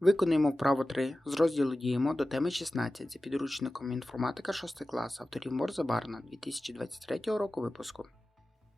Виконуємо вправо 3 з розділу Діємо до теми 16 за підручником інформатика 6 клас авторів Морза Барна 2023 року випуску.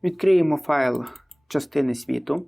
Відкриємо файл частини світу.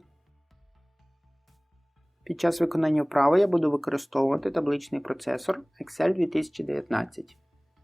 Під час виконання вправи я буду використовувати табличний процесор Excel 2019.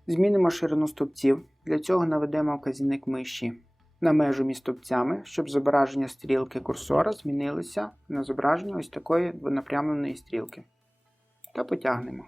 Змінимо ширину стовпців. Для цього наведемо вказівник миші на межу між стовпцями, щоб зображення стрілки курсора змінилося на зображення ось такої двонапрямленої стрілки. Та потягнемо.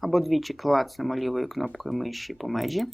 Або двічі клацнемо лівою кнопкою миші по межі.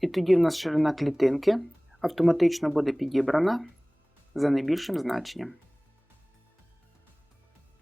І тоді в нас ширина клітинки автоматично буде підібрана за найбільшим значенням.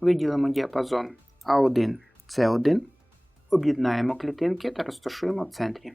Виділимо діапазон А1, С1, об'єднаємо клітинки та розташуємо в центрі.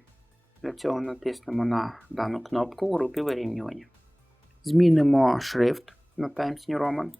Для цього натиснемо на дану кнопку у групі вирівнювання. Змінимо шрифт на Times New Roman.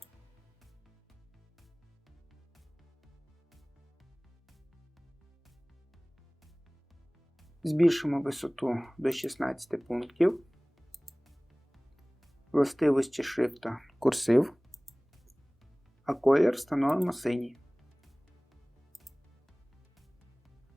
Збільшимо висоту до 16 пунктів. Властивості шрифта курсив, а колір встановимо синій.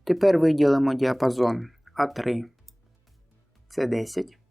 Тепер виділимо діапазон А3, С10 та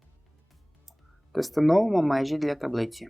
встановимо межі для таблиці.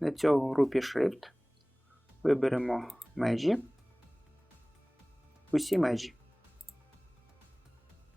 Для цього в групі Shift виберемо межі, усі межі.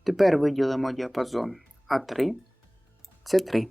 Тепер виділимо діапазон А3, С3.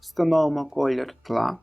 Встановимо колір тла.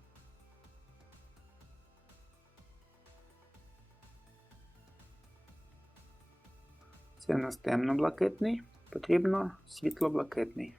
Це у нас темно-блакитний, потрібно світло-блакитний.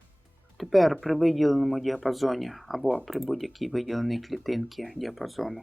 Тепер при виділеному діапазоні або при будь-якій виділеній клітинці діапазону,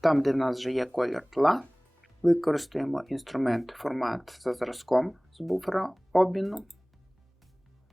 там, де в нас вже є колір тла, використаємо інструмент формат за зразком з буфера обміну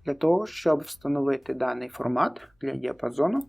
для того, щоб встановити даний формат для діапазону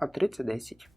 А3010.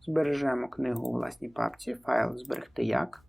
Збережемо книгу у власній папці, файл зберегти як,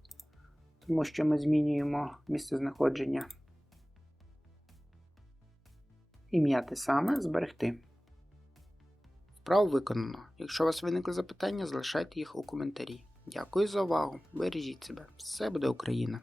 тому що ми змінюємо місце знаходження. Ім'я те саме зберегти. Вправо виконано. Якщо у вас виникли запитання, залишайте їх у коментарі. Дякую за увагу. Бережіть себе. Все буде Україна!